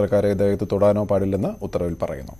സർക്കാരെ ഇദ്ദേഹത്ത് തൊടാനോ പാടില്ലെന്ന് ഉത്തരവിൽ പറയുന്നു.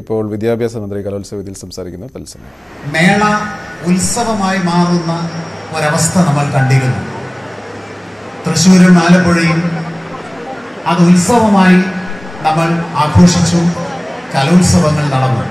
ഇപ്പോൾ വിദ്യാഭ്യാസ മന്ത്രി കലോത്സവത്തിൽ സംസാരിക്കുന്ന തത്സമയം. മേള ഉത്സവമായി മാറുന്ന ഒരവസ്ഥ നമ്മൾ കണ്ടിരുന്നു. തൃശ്ശൂരും ആലപ്പുഴയും അത് ഉത്സവമായി നമ്മൾ ആഘോഷിച്ചു. കലോത്സവങ്ങൾ നടന്നു.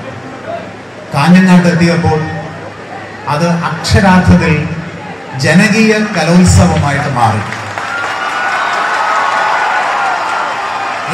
കാഞ്ഞങ്ങാട്ട് എത്തിയപ്പോൾ അത് അക്ഷരാർത്ഥത്തിൽ ജനകീയ കലോത്സവമായിട്ട് മാറി.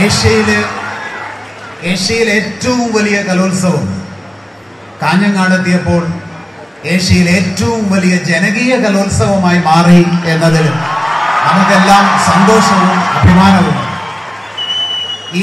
ഏഷ്യയിലെ ഏഷ്യയിലെ ഏറ്റവും വലിയ കലോത്സവം കാഞ്ഞങ്ങാടെത്തിയപ്പോൾ ഏഷ്യയിലെ ഏറ്റവും വലിയ ജനകീയ കലോത്സവമായി മാറി എന്നതിൽ നമുക്കെല്ലാം സന്തോഷവും അഭിമാനവും.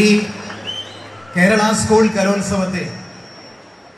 ഈ കേരള സ്കൂൾ കലോത്സവത്തെ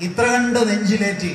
ഇത്ര കണ്ട് നെഞ്ചിലേറ്റി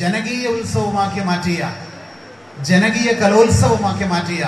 ജനകീയ ഉത്സവമാക്കി മാറ്റിയ ജനകീയ കലോത്സവമാക്കി മാറ്റിയ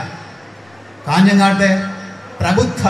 കാഞ്ഞങ്ങാട്ടെ പ്രബുദ്ധ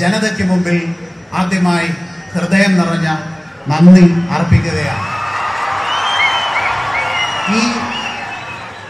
ജനതയ്ക്ക് മുമ്പിൽ ആദ്യമായി ഹൃദയം നിറഞ്ഞ നന്ദി അർപ്പിക്കുകയാണ്. ഈ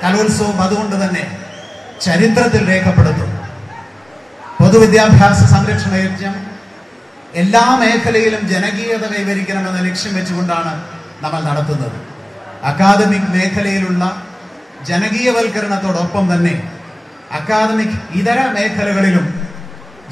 കലോത്സവം അതുകൊണ്ട് തന്നെ ചരിത്രത്തിൽ രേഖപ്പെടുത്തും പൊതുവിദ്യാഭ്യാസ സംരക്ഷണ യജ്ഞം എല്ലാ മേഖലയിലും ജനകീയത കൈവരിക്കണമെന്ന ലക്ഷ്യം വെച്ചുകൊണ്ടാണ് നമ്മൾ നടത്തുന്നത്. അക്കാദമിക് മേഖലയിലുള്ള ജനകീയവൽക്കരണത്തോടൊപ്പം തന്നെ അക്കാദമിക് ഇതര മേഖലകളിലും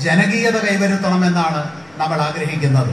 ജനകീയത കൈവരുത്തണമെന്നാണ് നമ്മൾ ആഗ്രഹിക്കുന്നത്.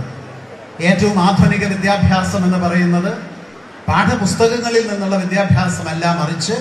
ഏറ്റവും ആധുനിക വിദ്യാഭ്യാസം എന്ന് പറയുന്നത് പാഠപുസ്തകങ്ങളിൽ നിന്നുള്ള വിദ്യാഭ്യാസമല്ല മറിച്ച്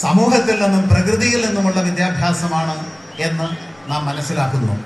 സമൂഹത്തിൽ നിന്നും പ്രകൃതിയിൽ നിന്നുമുള്ള വിദ്യാഭ്യാസമാണ് എന്ന് നാം മനസ്സിലാക്കുന്നു.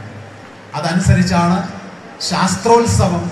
അതനുസരിച്ചാണ് ശാസ്ത്രോത്സവം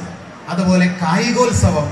അതുപോലെ കായികോത്സവം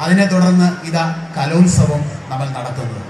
അതിനെ തുടർന്ന് ഇതാ കലോത്സവം നമ്മൾ നടത്തുന്നത്.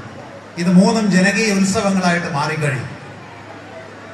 ഇത് മൂന്നും ജനകീയ ഉത്സവങ്ങളായിട്ട് മാറിക്കഴിയും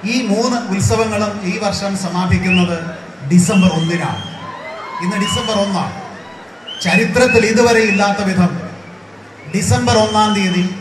ഈ മൂന്ന് ഉത്സവങ്ങളും ഈ വർഷം സമാപിക്കുന്നത് ഡിസംബർ ഒന്നിനാണ്. ഇന്ന് ഡിസംബർ ഒന്നാണ്. ചരിത്രത്തിൽ ഇതുവരെ ഇല്ലാത്ത വിധം ഡിസംബർ ഒന്നാം തീയതി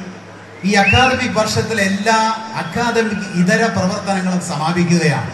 ഈ അക്കാദമിക് വർഷത്തിലെ എല്ലാ അക്കാദമിക് ഇതര പ്രവർത്തനങ്ങളും സമാപിക്കുകയാണ്.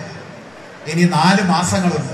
ഇനി നാല് മാസങ്ങളുണ്ട്.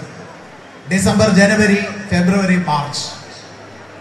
ഡിസംബർ ജനുവരി ഫെബ്രുവരി മാർച്ച്.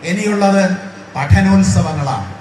ഇനിയുള്ളത് പഠനോത്സവങ്ങളാണ്.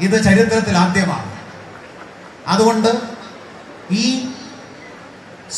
ഇത് ചരിത്രത്തിൽ ആദ്യമാണ്. അതുകൊണ്ട് ഈ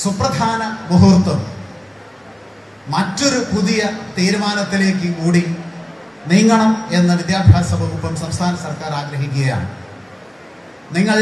സുപ്രധാന മുഹൂർത്തം മറ്റൊരു പുതിയ തീരുമാനത്തിലേക്ക് കൂടി നീങ്ങണം എന്ന് വിദ്യാഭ്യാസ വകുപ്പും സംസ്ഥാന സർക്കാർ ആഗ്രഹിക്കുകയാണ്. നിങ്ങൾ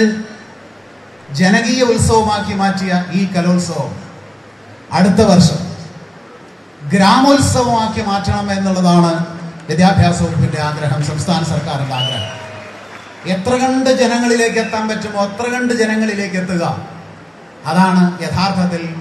ജനകീയ ഉത്സവമാക്കി മാറ്റിയ ഈ കലോത്സവം അടുത്ത വർഷം ഗ്രാമോത്സവമാക്കി മാറ്റണം എന്നുള്ളതാണ് വിദ്യാഭ്യാസ വകുപ്പിന്റെ ആഗ്രഹം സംസ്ഥാന സർക്കാരിന്റെ ആഗ്രഹം. എത്ര കണ്ട് ജനങ്ങളിലേക്ക് എത്താൻ പറ്റുമോ അത്ര കണ്ട് ജനങ്ങളിലേക്ക് എത്തുക. അതാണ് യഥാർത്ഥത്തിൽ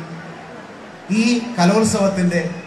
ഈ കലോത്സവത്തിന്റെ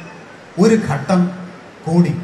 ഒരു ഘട്ടം കൂടി.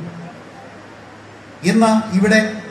ഇന്ന് ഇവിടെ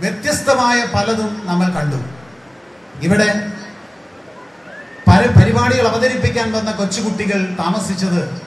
വ്യത്യസ്തമായ പലതും നമ്മൾ കണ്ടു. ഇവിടെ പല പരിപാടികൾ അവതരിപ്പിക്കാൻ വന്ന കൊച്ചുകുട്ടികൾ താമസിച്ചത്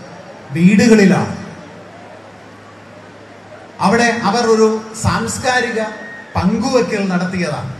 വീടുകളിലാണ്. അവിടെ അവർ ഒരു സാംസ്കാരിക പങ്കുവയ്ക്കൽ നടത്തിയതാണ്.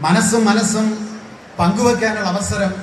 മനസ്സും മനസ്സും പങ്കുവെക്കാനുള്ള അവസരം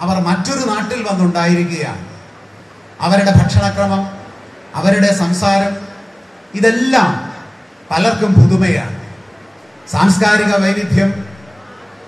അവർ മറ്റൊരു നാട്ടിൽ വന്നുണ്ടായിരിക്കുകയാണ്. അവരുടെ ഭക്ഷണക്രമം അവരുടെ സംസാരം ഇതെല്ലാം പലർക്കും പുതുമയാണ്. സാംസ്കാരിക വൈവിധ്യം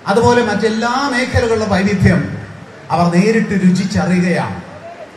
അതുപോലെ മറ്റെല്ലാ മേഖലകളിലെ വൈവിധ്യം അവർ നേരിട്ട് രുചിച്ചറിയുകയാണ്.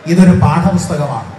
ഇതൊരു പാഠപുസ്തകമാണ്.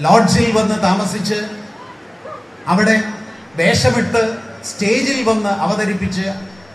ലോഡ്ജിൽ വന്ന് താമസിച്ച് അവിടെ വേഷമിട്ട് സ്റ്റേജിൽ വന്ന് അവതരിപ്പിച്ച്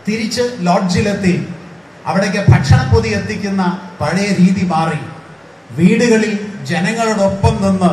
തിരിച്ച് ലോഡ്ജിലെത്തി അവിടേക്ക് ഭക്ഷണപ്പൊതി എത്തിക്കുന്ന പഴയ രീതി മാറി. വീടുകളിൽ ജനങ്ങളോടൊപ്പം നിന്ന്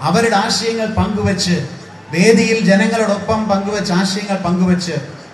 അവരുടെ ആശയങ്ങൾ പങ്കുവച്ച് വേദിയിൽ ജനങ്ങളോടൊപ്പം പങ്കുവച്ച് ആശയങ്ങൾ പങ്കുവച്ച്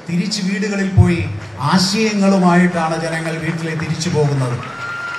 തിരിച്ച് വീടുകളിൽ പോയി ആശയങ്ങളുമായിട്ടാണ് ജനങ്ങൾ വീട്ടിലെ തിരിച്ചു പോകുന്നത്.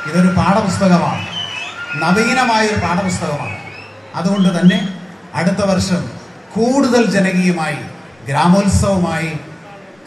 ഇതൊരു പാഠപുസ്തകമാണ്. നവീനമായ ഒരു പാഠപുസ്തകമാണ്. അതുകൊണ്ട് തന്നെ അടുത്ത വർഷം കൂടുതൽ ജനകീയമായി ഗ്രാമോത്സവമായി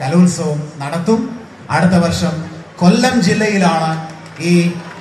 കലോത്സവം നടത്തും. അടുത്ത വർഷം കൊല്ലം ജില്ലയിലാണ് ഈ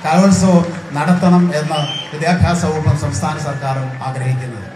കലോത്സവം നടത്തണം എന്ന് വിദ്യാഭ്യാസ വകുപ്പും സംസ്ഥാന സർക്കാരും ആഗ്രഹിക്കുന്നത്.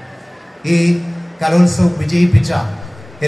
ഈ കലോത്സവം വിജയിപ്പിച്ച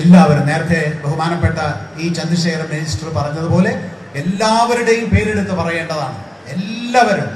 എല്ലാവരും നേരത്തെ ബഹുമാനപ്പെട്ട ഈ ചന്ദ്രശേഖരൻ മിനിസ്റ്റർ പറഞ്ഞതുപോലെ എല്ലാവരുടെയും പേരെടുത്ത് പറയേണ്ടതാണ്. എല്ലാവരും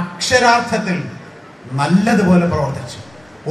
അക്ഷരാർത്ഥത്തിൽ നല്ലതുപോലെ പ്രവർത്തിച്ചു.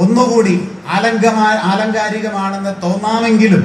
ഒന്നുകൂടി ആലങ്കമാ ആലങ്കാരികമാണെന്ന് തോന്നാമെങ്കിലും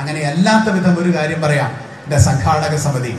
അങ്ങനെ അല്ലാത്ത വിധം ഒരു കാര്യം പറയാം. എന്റെ സംഘാടക സമിതി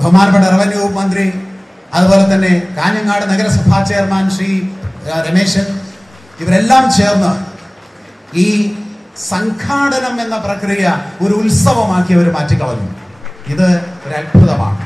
ബഹുമാനപ്പെട്ട റവന്യൂ മന്ത്രി അതുപോലെ തന്നെ കാഞ്ഞങ്ങാട് നഗരസഭാ ചെയർമാൻ ശ്രീ രമേശൻ ഇവരെല്ലാം ചേർന്ന് ഈ സംഘാടനം എന്ന പ്രക്രിയ ഒരു ഉത്സവമാക്കി അവർ മാറ്റിക്കളഞ്ഞു. ഇത് ഒരു അത്ഭുതമാണ്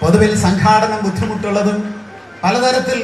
പൊതുവിൽ സംഘാടനം ബുദ്ധിമുട്ടുള്ളതും പലതരത്തിൽ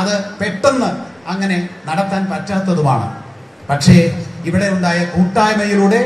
അത് പെട്ടെന്ന് അങ്ങനെ നടത്താൻ പറ്റാത്തതുമാണ്. പക്ഷേ ഇവിടെ ഉണ്ടായ കൂട്ടായ്മയിലൂടെ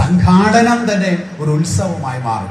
സംഘാടനം തന്നെ ഒരു ഉത്സവമായി മാറി.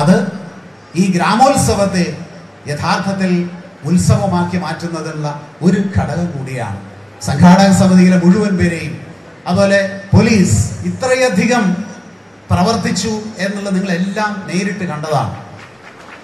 അത് ഈ ഗ്രാമോത്സവത്തെ യഥാർത്ഥത്തിൽ ഉത്സവമാക്കി മാറ്റുന്നതിനുള്ള ഒരു ഘടകം കൂടിയാണ് സംഘാടക സമിതിയിലെ മുഴുവൻ പേരെയും. അതുപോലെ പോലീസ് ഇത്രയധികം പ്രവർത്തിച്ചു എന്നുള്ളത് നിങ്ങളെല്ലാം നേരിട്ട് കണ്ടതാണ്.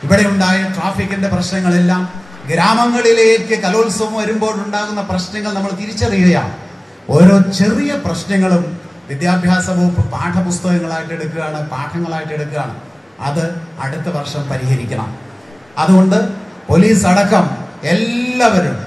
ഇവിടെ ഉണ്ടായ ട്രാഫിക്കിന്റെ പ്രശ്നങ്ങളെല്ലാം ഗ്രാമങ്ങളിലേക്ക് കലോത്സവം വരുമ്പോൾ ഉണ്ടാകുന്ന പ്രശ്നങ്ങൾ നമ്മൾ തിരിച്ചറിയുകയാണ്. ഓരോ ചെറിയ പ്രശ്നങ്ങളും വിദ്യാഭ്യാസ വകുപ്പ് പാഠപുസ്തകങ്ങളായിട്ട് എടുക്കുകയാണ് പാഠങ്ങളായിട്ട് എടുക്കുകയാണ്. അത് അടുത്ത വർഷം പരിഹരിക്കണം. അതുകൊണ്ട് പോലീസ് അടക്കം എല്ലാവരും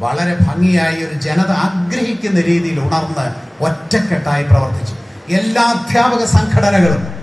വളരെ ഭംഗിയായി ഒരു ജനത ആഗ്രഹിക്കുന്ന രീതിയിൽ ഉണർന്ന് ഒറ്റക്കെട്ടായി പ്രവർത്തിച്ചു. എല്ലാ അധ്യാപക സംഘടനകളും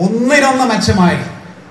ഒന്നിനൊന്ന് മെച്ചമായി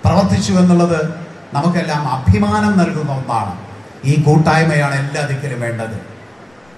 പ്രവർത്തിച്ചു എന്നുള്ളത് നമുക്കെല്ലാം അഭിമാനം നൽകുന്ന ഒന്നാണ്. ഈ കൂട്ടായ്മയാണ് എല്ലാ ദിക്കിലും വേണ്ടത്.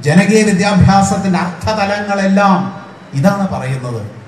ജനകീയ വിദ്യാഭ്യാസത്തിന്റെ അർത്ഥതലങ്ങളെല്ലാം ഇതാണ് പറയുന്നത്.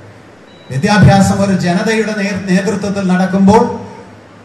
വിദ്യാഭ്യാസം ഒരു ജനതയുടെ നേതൃത്വത്തിൽ നടക്കുമ്പോൾ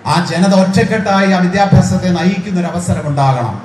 ആ ജനത ഒറ്റക്കെട്ടായി ആ വിദ്യാഭ്യാസത്തെ നയിക്കുന്ന ഒരു അവസരം ഉണ്ടാകണം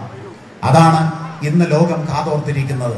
അതാണ് ഇന്ന് ലോകം കാതോർത്തിരിക്കുന്നത്.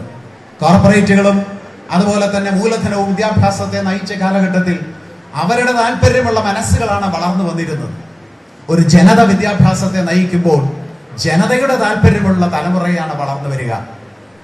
കോർപ്പറേറ്റുകളും അതുപോലെ തന്നെ മൂലധനവും വിദ്യാഭ്യാസത്തെ നയിച്ച കാലഘട്ടത്തിൽ അവരുടെ താല്പര്യമുള്ള മനസ്സുകളാണ് വളർന്നു വന്നിരുന്നത്. ഒരു ജനത വിദ്യാഭ്യാസത്തെ നയിക്കുമ്പോൾ ജനതയുടെ താല്പര്യമുള്ള തലമുറയാണ് വളർന്നു വരിക.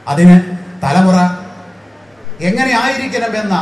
അതിന് തലമുറ എങ്ങനെ ആയിരിക്കണമെന്ന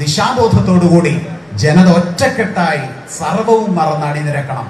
ദിശാബോധത്തോടുകൂടി ജനത ഒറ്റക്കെട്ടായി സർവവും മറന്ന് അണിനിരക്കണം.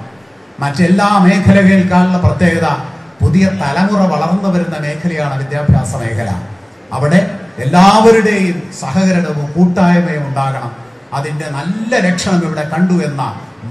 മറ്റെല്ലാ മേഖലകൾക്കാളുള്ള പ്രത്യേകത പുതിയ തലമുറ വളർന്നു വരുന്ന മേഖലയാണ് വിദ്യാഭ്യാസ മേഖല. അവിടെ എല്ലാവരുടെയും സഹകരണവും കൂട്ടായ്മയും ഉണ്ടാകണം. അതിന്റെ നല്ല ലക്ഷണം ഇവിടെ കണ്ടു എന്ന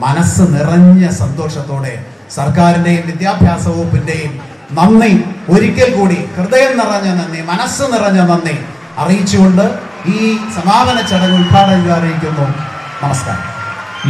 മനസ്സ് നിറഞ്ഞ സന്തോഷത്തോടെ സർക്കാരിന്റെയും വിദ്യാഭ്യാസ വകുപ്പിന്റെയും നന്ദി. ഒരിക്കൽ കൂടി ഹൃദയം നിറഞ്ഞ നന്ദി മനസ്സ് നിറഞ്ഞ നന്ദി അറിയിച്ചുകൊണ്ട് ഈ സമാപന ചടങ്ങ് ഉദ്ഘാടനം അറിയിക്കുന്നു. നമസ്കാരം.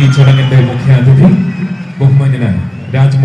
ഈ ചടങ്ങിന്റെ മുഖ്യാതിഥി ബഹുമാന്യനായ രാജ്മോഹൻ